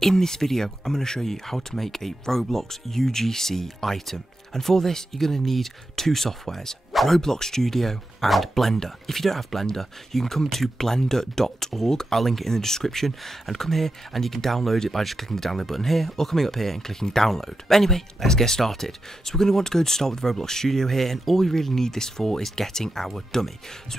In this video, I'm going to show you how to make a Roblox UGC item. And for this, you're going to need two softwares, Roblox Studio and Blender. If you don't have Blender, you can come to blender.org, I'll link it in the description, and come here and you can download it by just clicking the download button here, or coming up here and clicking download. But anyway, let's get started. So we're going to want to go to start with Roblox Studio here, and all we really need this for is getting our dummy. So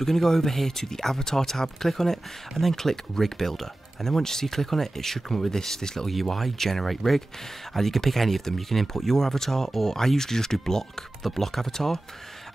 we're going to go over here to the Avatar tab, click on it, and then click Rig Builder and then once you click on it it should come up with this this little UI generate rig. And you can pick any of them. You can input your avatar or I usually just do block the block avatar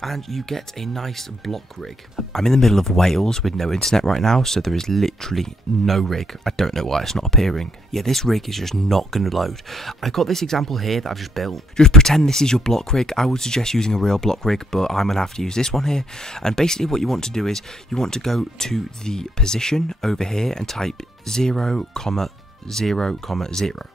and you get a nice block rig. I'm in the middle of Wales with no internet right now, so there is literally no rig. I don't know why it's not appearing. Yeah, this rig is just not going to load. I've got this example here that I've just built. Just pretend this is your block rig. I would suggest using a real block rig, but I'm going to have to use this one here. And basically what you want to do is you want to go to the position over here and type 0, comma 0, comma 0.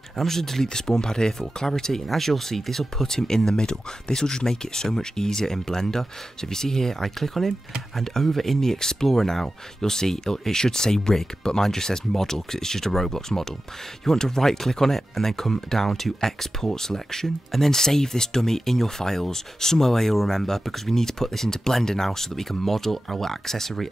I'm just going to delete the spawn pad here for clarity and as you'll see this will put him in the middle. This will just make it so much easier in Blender. So if you see here I click on him and over in the Explorer now you'll see it should say rig but mine just says model because it's just a Roblox model. You want to right click on it and then come down to export selection and then save this dummy in your files somewhere where you'll remember because we need to put this into Blender now so that we can model our accessory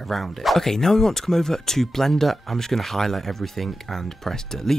around it. Okay now we want to come over to Blender. I'm just going to highlight everything and press delete.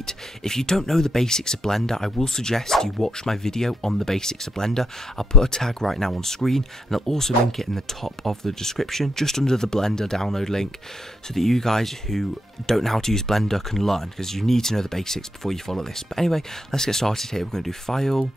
If you don't know the basics of Blender, I will suggest you watch my video on the basics of Blender. I'll put a tag right now on screen and I'll also link it in the top of the description, just under the Blender download link, so that you guys who don't know how to use Blender can learn, because you need to know the basics before you follow this. But anyway, let's get started here. We're going to do File,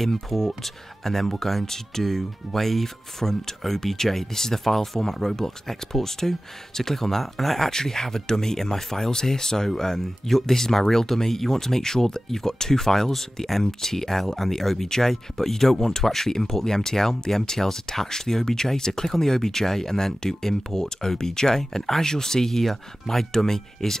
import and then we're going to do wavefront obj this is the file format roblox exports to so click on that. And i actually have a dummy in my files here so um, this is my real dummy. You want to make sure that you've got two files the mtl and the obj but you don't want to actually import the mtl the mtl is attached to the obj so click on the obj and then do import obj and as you'll see here my dummy is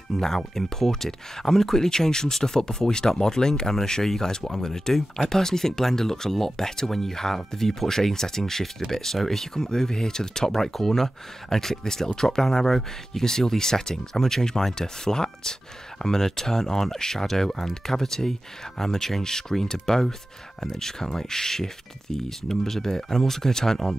now imported. I'm going to quickly change some stuff up before we start modeling i'm going to show you guys what i'm going to do. I personally think blender looks a lot better when you have the viewport shading settings shifted a bit. So if you come over here to the top right corner and click this little drop down arrow, you can see all these settings. I'm going to change mine to flat. I'm going to turn on shadow and cavity. I'm going to change screen to both and then just kind of like shift these numbers a bit. And I'm also going to turn on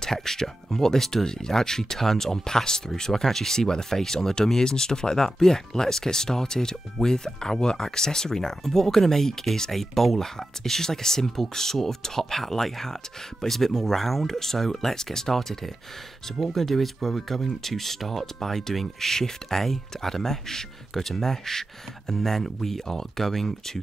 texture. And what this does is actually turns on pass through so I can actually see where the face on the dummy is and stuff like that. But yeah, let's get started with our accessory now. And what we're going to make is a bowler hat. It's just like a simple sort of top hat like hat, but it's a bit more round. So let's get started here. So what we're going to do is we're going to start by doing Shift A to add a mesh, go to mesh, and then we are going to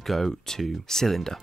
go to cylinder.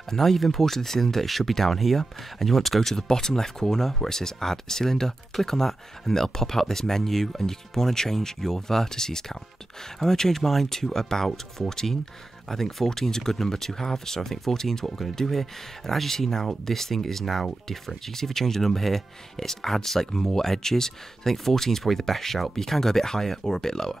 And now you've imported the cylinder, it should be down here, and you want to go to the bottom left corner where it says add cylinder, click on that, and it'll pop out this menu, and you want to change your vertices count. I'm going to change mine to about 14, I think 14 is a good number to have, so I think 14 is what we're going to do here. And as you see now, this thing is now different. So you can see if we change the number here, it adds like more edges. So I think 14 is probably the best shout, but you can go a bit higher or a bit lower.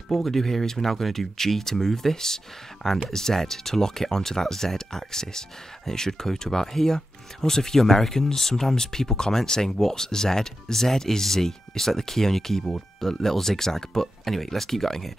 But what we're going to do here is we're now going to do G to move this, and Z to lock it onto that Z axis. And it should go to about here. Also, for you Americans, sometimes people comment saying, What's Z? Z is Z. It's like the key on your keyboard, the little zigzag. But anyway, let's keep going here.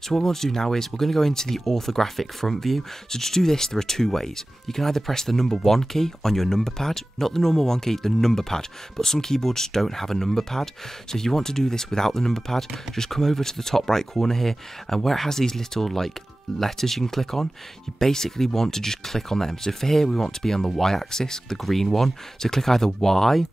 So, what we want to do now is we're going to go into the orthographic front view. So, to do this, there are two ways. You can either press the number one key on your number pad, not the normal one key, the number pad. But some keyboards don't have a number pad. So, if you want to do this without the number pad, just come over to the top right corner here, and where it has these little like letters you can click on, you basically want to just click on them. So for here, we want to be on the y-axis, the green one. So click either Y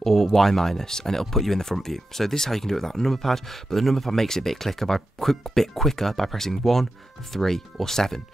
or Y minus, and it'll put you in the front view. So this is how you can do it without a number pad, but the number pad makes it a bit quicker by quick, bit quicker by pressing one, three, or seven.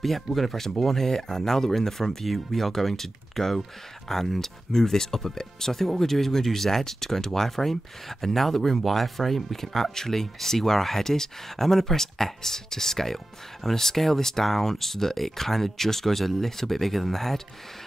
But yeah, we're going to press number one here, and now that we're in the front view, we are going to go and move this up a bit. So I think what we're going to do is we're going to do Z to go into wireframe, and now that we're in wireframe, we can actually see where our head is. I'm going to press S to scale. I'm going to scale this down so that it kind of just goes a little bit bigger than the head,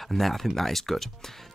and then I think that is good.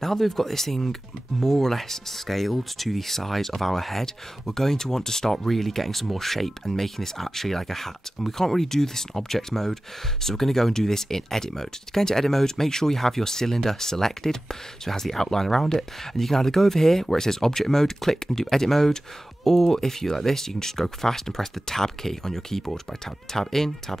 Now that we've got this thing more or less scaled to the size of our head, we're going to want to start really getting some more shape and making this actually like a hat. And we can't really do this in object mode, so we're going to go and do this in edit mode. To go into edit mode, make sure you have your cylinder selected, so it has the outline around it. And you can either go over here where it says object mode, click and do edit mode, Or if you like this, you can just go fast and press the tab key on your keyboard by tab, tab in, tab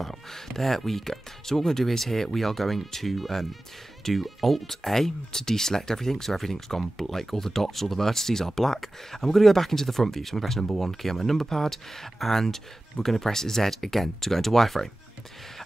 out. There we go. So what we're going to do is here, we are going to um, do Alt A to deselect everything. So everything's gone, like all the dots, all the vertices are black. And we're going to go back into the front view. So I'm going to press number one key on my number pad. And we're going to press Z again to go into wireframe.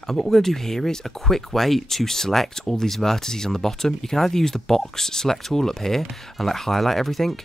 And what we're going to do here is a quick way to select all these vertices on the bottom. You can either use the box select tool up here and like highlight everything,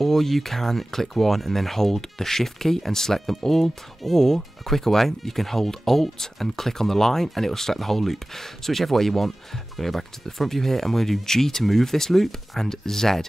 or you can click one and then hold the shift key and select them all or a quicker way you can hold alt and click on the line and it will select the whole loop so whichever way you want we're going to go back into the front view here and we're going to do G to move this loop and Z and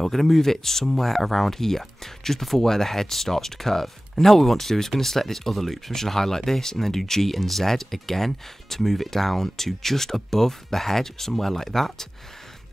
we're going to move it somewhere around here just before where the head starts to curve and now what we want to do is we're going to select this other loop. So I'm just going to highlight this and then do G and Z again to move it down to just above the head, somewhere like that.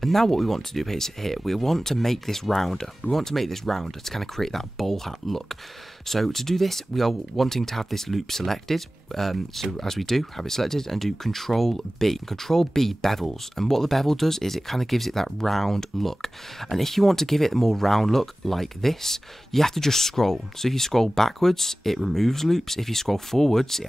And now what we want to do is here, we want to make this rounder. We want to make this rounder to kind of create that bowl hat look. So to do this, we are wanting to have this loop selected. Um, so as we do, have it selected and do Control B. Control B bevels. And what the bevel does is it kind of gives it that round look. And if you want to give it a more round look like this, you have to just scroll. So if you scroll backwards, it removes loops. If you scroll forwards, it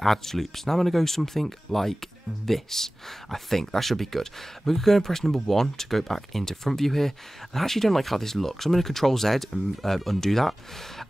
adds loops. Now I'm going to go something like this. I think that should be good. We're going to press number one to go back into front view here. I actually don't like how this looks. I'm going to control Z and uh, undo that.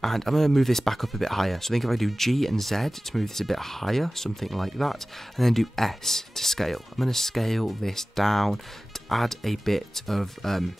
And I'm going to move this back up a bit higher. So I think if I do G and Z to move this a bit higher, something like that, and then do S to scale. I'm going to scale this down to add a bit of um,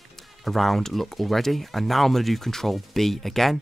a round look already. And now I'm going to do Control B again.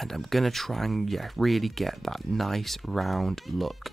And I'm going to try and yeah, really get that nice round look.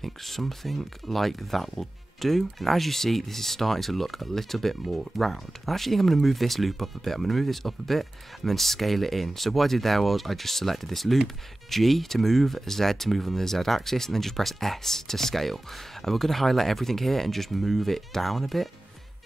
I think something like that will do. And as you see, this is starting to look a little bit more round. I actually think I'm going to move this loop up a bit. I'm going to move this up a bit and then scale it in. So what I did there was I just selected this loop, G to move, Z to move on the Z axis, and then just press S to scale. And we're going to highlight everything here and just move it down a bit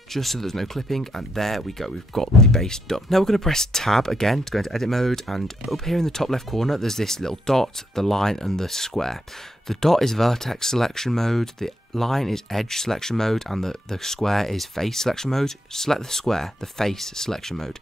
just so there's no clipping and there we go we've got the base done. Now we're going to press tab again to go into edit mode and up here in the top left corner there's this little dot the line and the square. The dot is vertex selection mode the line is edge selection mode and the, the square is face selection mode. Select the square the face selection mode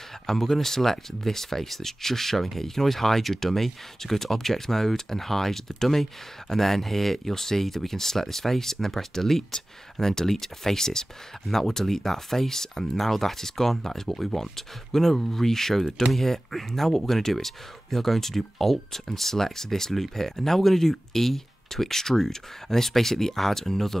and we're going to select this face that's just showing here. You can always hide your dummy, so go to object mode and hide the dummy, and then here you'll see that we can select this face and then press delete, and then delete faces, and that will delete that face, and now that is gone, that is what we want. We're going to re-show the dummy here. now what we're going to do is, we are going to do Alt and select this loop here, and now we're going to do E to extrude. And this basically adds another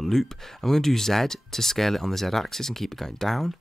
loop. And we're going to do Z to scale it on the Z axis and keep it going down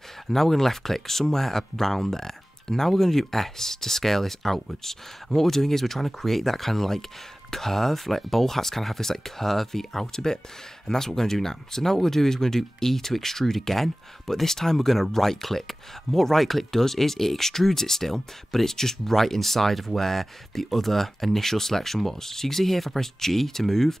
and now we're going to left click somewhere around there. And now we're going to do S to scale this outwards. And what we're doing is we're trying to create that kind of like curve, like bowl hats kind of have this like curvy out a bit. And that's what we're going to do now. So now what we're going to do is we're going to do E to extrude again, but this time we're going to right click. And what right click does is it extrudes it still, but it's just right inside of where the other initial selection was. So you can see here if I press G to move,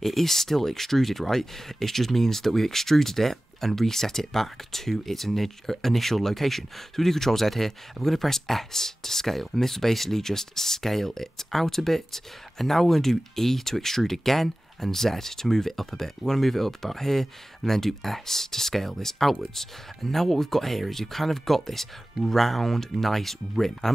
it is still extruded, right? It just means that we've extruded it and reset it back to its uh, initial location. So we do Control Z here, and we're going to press S to scale. And this will basically just scale it out a bit. And now we're going to do E to extrude again, and Z to move it up a bit. We want to move it up about here and then do S to scale this outwards. And now what we've got here is you've kind of got this round, nice rim. And I'm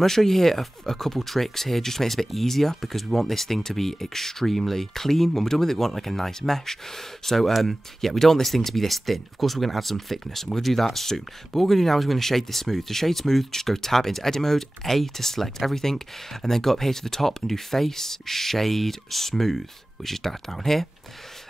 going to show you here a, a couple tricks here just to make it a bit easier because we want this thing to be extremely clean. When we're done with it, we want like a nice mesh. So um, yeah, we don't want this thing to be this thin. Of course, we're going to add some thickness and we're going to do that soon. But what we're going to do now is we're going to shade this smooth. To shade smooth, just go tab into edit mode, A to select everything, and then go up here to the top and do face, shade, smooth which is down here.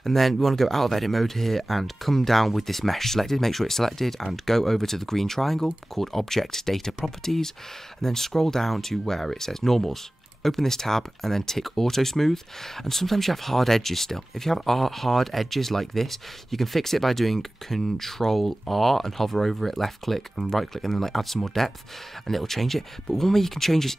And then we want to go out of edit mode here and come down with this mesh selected, make sure it's selected and go over to the green triangle called object data properties and then scroll down to where it says normals open this tab and then tick auto smooth. And sometimes you have hard edges still. If you have hard edges like this you can fix it by doing control R and hover over it left click and right click and then like add some more depth and it'll change it. But one way you can change this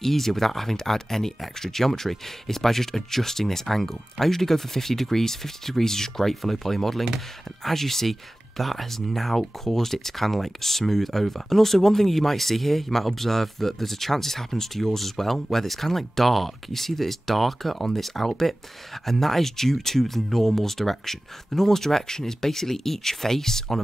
easier without having to add any extra geometry is by just adjusting this angle. I usually go for 50 degrees. 50 degrees is just great for low poly modeling. And as you see that has now caused it to kind of like smooth over. And also one thing you might see here, you might observe that there's a chance this happens to yours as well, where it's kind of like dark. You see that it's darker on this out bit, and that is due to the normals direction. The normals direction is basically each face on a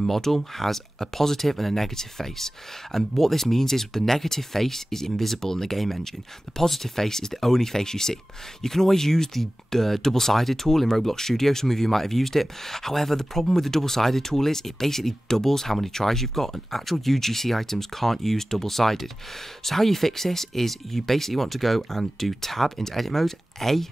model has a positive and a negative face. And what this means is the negative face is invisible in the game engine. The positive face is the only face you see. You can always use the uh, double-sided tool in Roblox Studio. Some of you might have used it. However, the problem with the double-sided tool is it basically doubles how many tris you've got, and actual UGC items can't use double-sided. So how you fix this is you basically want to go and do tab into edit mode, A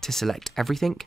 to select everything,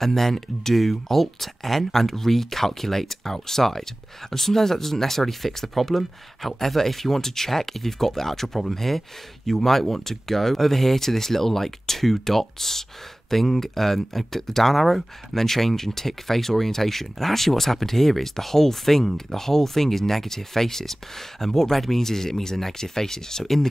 and then do Alt N and recalculate outside. And sometimes that doesn't necessarily fix the problem. However, if you want to check if you've got the actual problem here, you might want to go over here to this little like two dots thing um, and click the down arrow and then change and tick face orientation. And actually what's happened here is the whole thing, the whole thing is negative faces. And what red means is it means the negative faces. So in the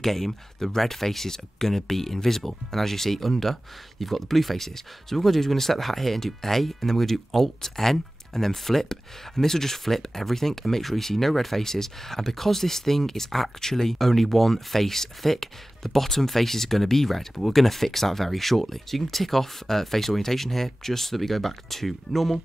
game, the red faces are going to be invisible. And as you see under, you've got the blue faces. So what we're going to do is we're going to select the hat here and do A and then we're going to do Alt N and then flip and this will just flip everything and make sure you see no red faces and because this thing is actually only one face thick the bottom face is going to be red but we're going to fix that very shortly so you can tick off uh, face orientation here just so that we go back to normal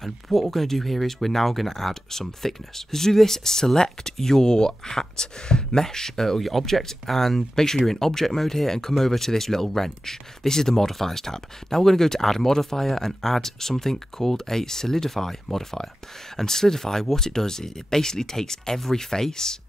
and what we're going to do here is we're now going to add some thickness. To do this, select your hat mesh uh, or your object and make sure you're in object mode here and come over to this little wrench. This is the modifiers tab. Now we're going to go to add modifier and add something called a solidify modifier. And solidify, what it does is it basically takes every face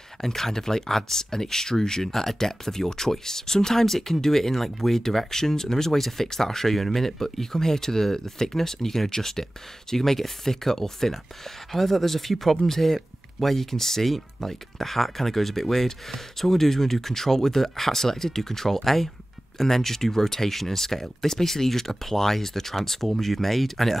and kind of like adds an extrusion at a depth of your choice. Sometimes it can do it in like weird directions, and there is a way to fix that I'll show you in a minute, but you come here to the, the thickness and you can adjust it. So you can make it thicker or thinner. However, there's a few problems here where you can see like the hat kind of goes a bit weird. So what we're to do is we're to do control with the hat selected, do control A and then just do rotation and scale. This basically just applies the transforms you've made and it'll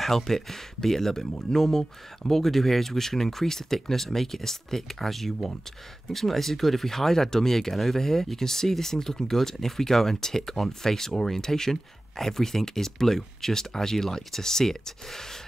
help it be a little bit more normal. And what we're going to do here is we're just going to increase the thickness and make it as thick as you want. I think something like this is good. If we hide our dummy again over here, you can see this thing's looking good. And if we go and tick on face orientation, everything is blue, just as you like to see it.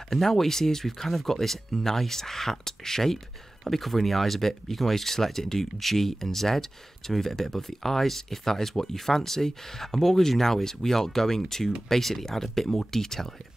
And now what you see is we've kind of got this nice hat shape might be covering the eyes a bit. You can always select it and do G and Z to move it a bit above the eyes if that is what you fancy. And what we're going to do now is we are going to basically add a bit more detail here.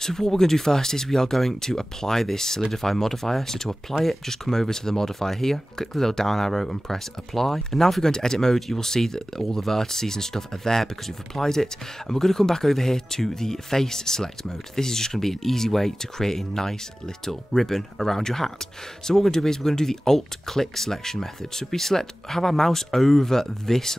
So what we're going to do first is we are going to apply this solidify modifier. So to apply it, just come over to the modifier here, click the little down arrow and press apply. And now if we go into edit mode, you will see that all the vertices and stuff are there because we've applied it. And we're going to come back over here to the face select mode. This is just going to be an easy way to create a nice little ribbon around your hat. So what we're going to do is we're going to do the alt click selection method. So if we select, have our mouse over this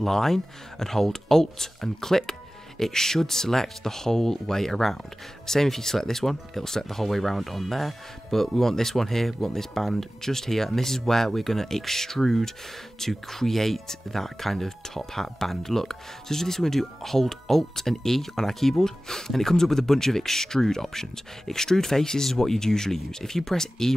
line and hold alt and click, it should select the whole way around. Same if you select this one, it'll select the whole way around on there, but we want this one here, we want this band just here, and this is where we're going to extrude to create that kind of top hat band look. So to do this, we're going to do hold Alt and E on our keyboard, and it comes up with a bunch of extrude options. Extrude faces is what you'd usually use. If you press E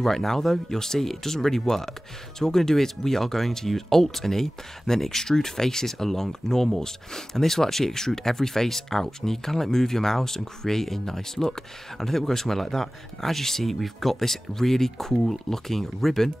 right now though, you'll see it doesn't really work. So what we're going to do is we are going to use Alt and E, and then extrude faces along normals. And this will actually extrude every face out, and you kind of like move your mouse and create a nice look. And I think we'll go somewhere like that. And as you see, we've got this really cool looking ribbon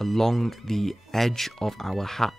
along the edge of our hat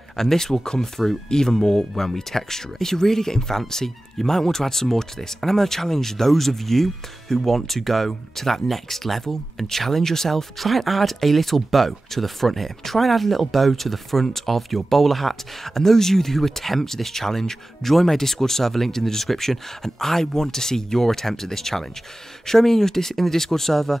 and this will come through even more when we texture it. You're really getting fancy, you might want to add some more to this. And I'm going to challenge those of you who want to go to that next level and challenge yourself. Try and add a little bow to the front here. Try and add a little bow to the front of your bowler hat. And those of you who attempt this challenge, join my Discord server linked in the description. And I want to see your attempts at this challenge. Show me in, your, in the Discord server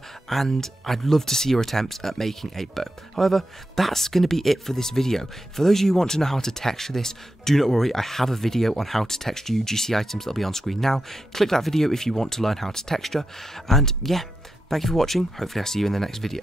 and I'd love to see your attempts at making a bow. However, that's going to be it for this video. For those of you who want to know how to texture this, do not worry, I have a video on how to texture UGC items that'll be on screen now. Click that video if you want to learn how to texture. And yeah, thank you for watching. Hopefully I'll see you in the next video.